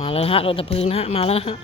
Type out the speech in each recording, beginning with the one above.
มาแล้วนะฮะรถดับเพลิงนะฮะมาแล้วฮะ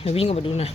เดี๋ยววิ่งกันไปดูหน่อย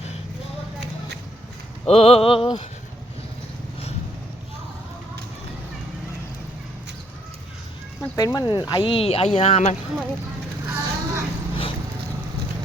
เออมันเป็นมันไอไอนามัน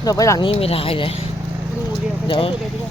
เราไปหลังนี้ไม่ได้เลยเดี๋ยวเดี๋ยวดีกว่า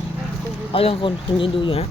เอาเรื่องคนคุณยืนดูอยู่นะ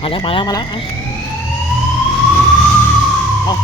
มาแล้วมาแล้วมาแล้วอะเอา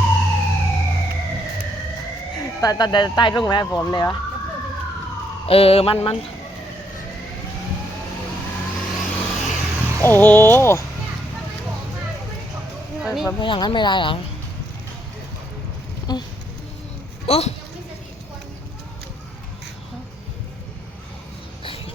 ใต้ใต้ใต้ตรงแม่ผมเลยวะ เออ มันมัน โอ้โหไปไปไปอย่างนั้นไม่ได้เหรออืมอืม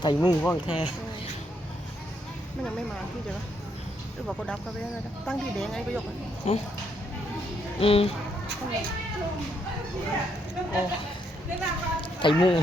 ใส่มือว่างแท้มันยังไม่มาพี่เดี๋ยวนะ หรือบอกก็ดับก็ไปได้นะตั้งที่แดงไอ้ก็ยกอะอืมอืมโอ้ใส่มือ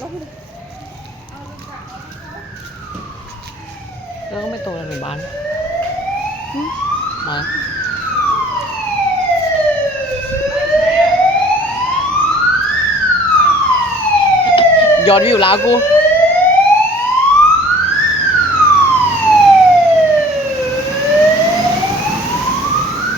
ล็อกเลยแล้วก็ไม่โตแล้วหนูบ้านมาย้อนวิวลากู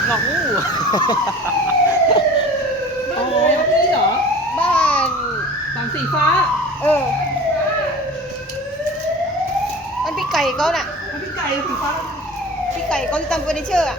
หลอก งูอ๋อนี่เหรอบ้าน หลังสีฟ้าเออ มันพี่ไก่เขาน่ะพี่ไก่สีฟ้าพี่ไก่เขาที่ทำเฟอร์นิเจอร์อะ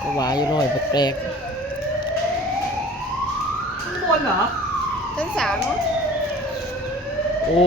ก็ว่าอยู่หน่อยแปลกข้างบนเหรอ ชั้นสามมั้งๆโอ้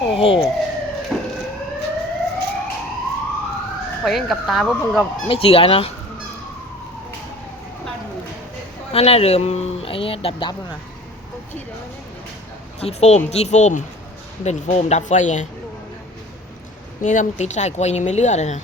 โอ้โหพอเห็นกับตาพวกผมก็ไม่เชื่อเนาะอันน่าเริ่มไอ้เนี้ยดับดับๆแล้วนะก็คิดเลยว่าเนี่ยจีดโฟมจีดโฟม เป็นโฟมดับไฟไงนี่ถ้ามันติดสายไฟนี่ไม่เลือดเลยนะ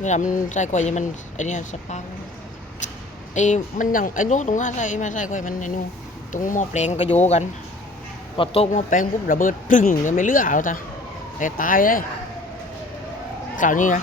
เวลามันสายไฟนี่มันไอเนี้ยสปาร์ไอ้มันอย่างไอ้นู้ตรงนั้นใส่ไมาสายไฟมันไอ้นู้นตรงหม้อแปลงก็โยกัน อตกม้อแปลงปุ๊บระเบิดพึ่งเลยไม่เลือดเอาจ้ะแต่ตายเลยข่าวนี้นะ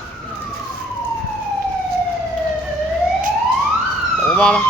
โอ้มามา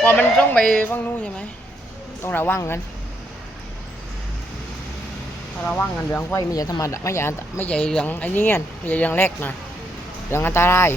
พอมันต้องไปฝั่งนู้นใช่ไหมต้องระวังกันถ้าระวังกันเรื่องไฟไม่ใช่ธรรมดาไม่ใช่อันตไม่ใช่เรื่องไอ้นี่ไงไม่ใช่เรื่องเล็กนะเรื่องอันตราย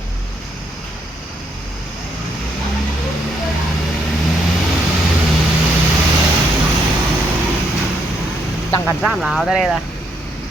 กันซ้ำแล้วได้เลยละ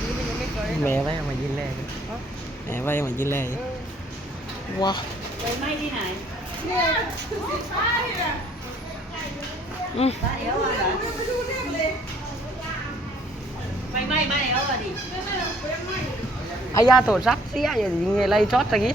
นี่มันยังไม่เคยแม่ไว้มายินแรกแม่ไว้มายินแรกว้าไปไหม้ที่ไหนอืมบ้านเอ๋วอะเหรอไปไหม้บ้านเอ๋วอะดิไอ้ยาตัวรักเสียอย่ายิงอะไรชอตตะกี้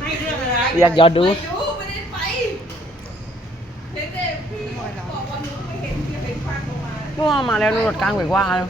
ไหม้เรื่องอะไรอยากย้อนดู นู่นมาแล้วนู่นรถกลางไปกว่าแล้ว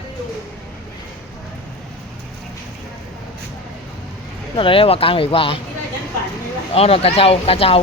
รถอะไรว่ากลางไปกว่าที่ได้ยันฝันนี่วะอ๋อรถกระเจ้ากระเจ้า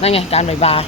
นั่นไงการไปบาร์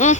อืม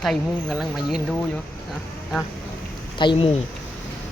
ไทยมุงกำลังมายืนดูอยู่นะนะไทยมุง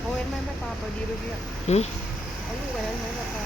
เอาเว้นไหมไม่ปลาพอดีไปพี่อะหืมเอาลูกไปนั้นไหมปลา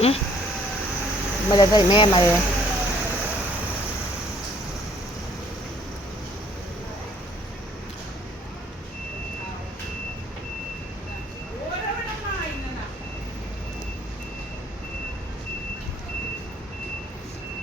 อืมไม่ได้ใส่แม่มาเลย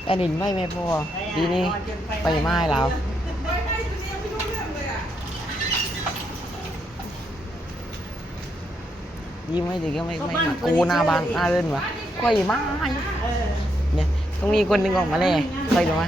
แผ่นดินไหวไหมพ่อปีนี้ไปไม้แล้วยิ้ มไม่ดีก็ไม่ไม่มากูหน้าบ้านหน้าเล่นวะก้อยไม้เออเนี่ยต้องมีคนหนึ่งออกมาเลยเคยดูไหม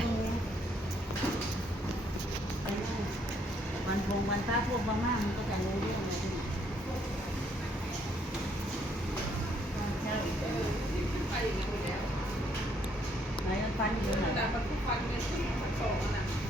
มันพงมันตาพวกบ้ามามันก็จะรู้เรื่องเลยไหนมันฟันอยู่ไหน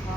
อ๋อ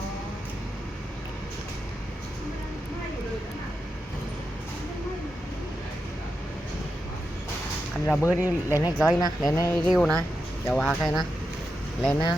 อัน ระเบิดนี่เล่นให้ก้อยนะเล่นให้ริ้วนะอย่าว่าใครนะเล่นนะ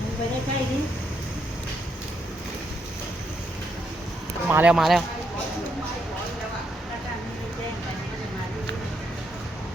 มึงไปใกล้ๆดิมาแล้วมาแล้วถ้าการไม่แจ้งกันก็จะมาดู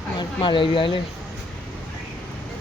มามาเรื่อยๆเลย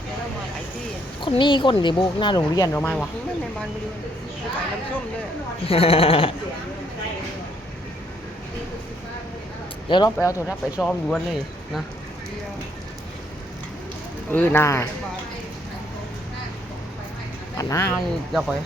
แล้วมาหลายที่คนนี้คนที่โบกหน้าโรงเรียนเราไหมวะนั่นในบ้านไปดูไปขายน้ำส้มด้วย เดี๋ยวเราไปเอาโทรศัพท์ไปซ้อมดวนเลยนะเดียวเออน่าบาทอันหน้าเราคอย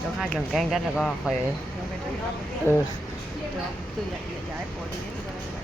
เจ้าค่ายเครื่องแกงกันแล้วก็คอยยังไปดูครับเออเราซื้อใหญ่ใหญ่ปวดทีนี้ก็เลยไป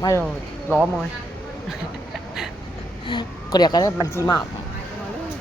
ไม่เราล้อมเลยก็เรียกกันว่าบัญชีมามาเลย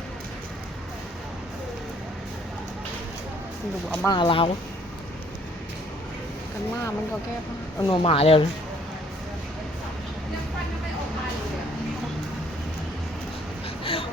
ดูอาม่าเราวกันมามันก็แก้ผ้าเอาหนัวหมาเดียวเลย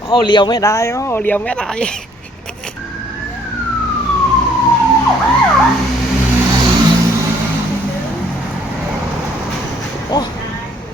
เอาเลี้ยวไม่ได้เอาเลี้ยวไม่ได้โอ้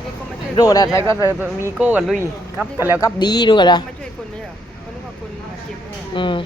นี่ก็ไม่ใช่โดดอะไรก็มีโก้กันลุยครับกันแล้วครับดีดูกันละไม่ใช่คนไม่ใช่เหรอคนนึกว่าคนมาเจ็บแน่อืม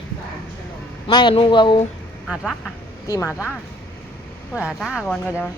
ไม่กันนู่นเอาอาจ้าตีหมาจ้าเพื่ออาจ้าก่อนก็จะมา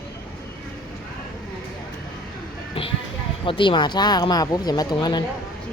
พอตีหมาจ้าก็มาปุ๊บเสร็จมาตรงนั้นนั่นสี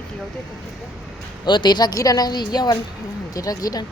เออติดสกิดอันนั้นที่เยี่ยวันติดสกิดอัน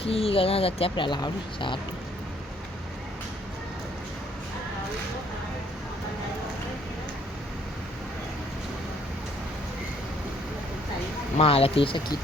ขี้ก็น่าจะเจ็บแหละแล้วดิสาดมาแล้วติดสกิด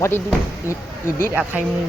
What did it it it did อะใครมู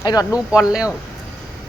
ไอ้รถดูปอนแล้ว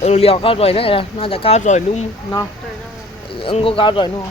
เออเลี้ยวก้าวซอยได้แล้วน่าจะก้าวซอยลุ่มเนาะอังแล้วเนี่ยเอิงก็ก้าวซอยนู่น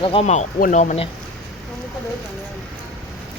แล้วก็เหมาอ้วนนอมันเนี่ยนองนี่ก็เดินอย่างเงี้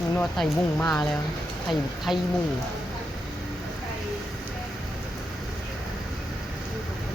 ยนวดไทยบุ้งมาแล้ว ไทยไทยบุ้ง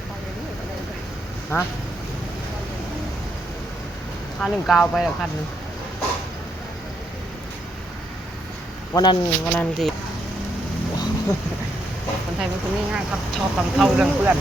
ไปอย่างนี้ก็เลยไปฮะค่าหนึ่งก้าวไปแล้วคันหนึ่งวันนั้นวันนั้นที่ คนไทยเป็นคนง่ายๆครับ ชอบทำเข้าเรื่องเพื่อน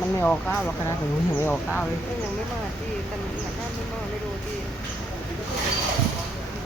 มันไม่ออกข้าวหรอกคณะผมยังไม่ออกข้าวเลยก็ยังไม่มาที่กันหนักหน้าไม่มาไม่รู้ที่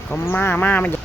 ก็มามามันอยู่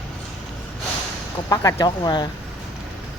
ก็ปักกระจอกมา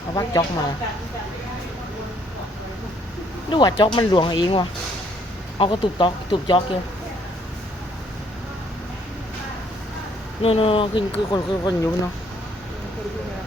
เอาปักจอกมาดูว่าจอกมันหลวงเองวะเอากระตุกตอกตุกจอกเดียวโน่นๆคือคือคนคือคนอยู่เนาะคนที่เนี่ย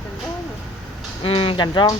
เป็นบ้านอืมจันร้อง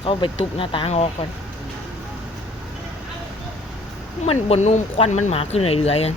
เขาไปตุบหน้าต่างออกก่อนมันบนนูมควันมันหมาขึ้นเรื่อยๆอะ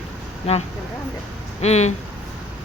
เนาะเป็นบ้านเด็กอืม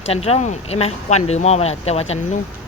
จันร้องเอ้ไหมควันหรือมอมาแล้วแต่ว่าจันนุ่มเ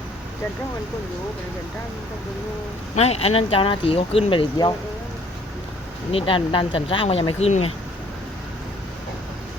ดินร่างมันคนอยู่เป็นเดินร่างต้องเป็นงูไม่อันนั้นเจ้าหน้าที่เขาขึ้นไปเดียวเออนี่ดันดันจันร่างมันยังไม่ขึ้นไง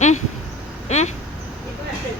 อืมอืม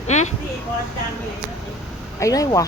อืมที่บอลจังเลยไอ้ไรวะ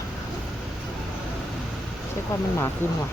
ใช่ควันมันหมาขึ้นวะ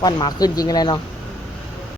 ควันหมาขึ้นจริงอะไรเนาะ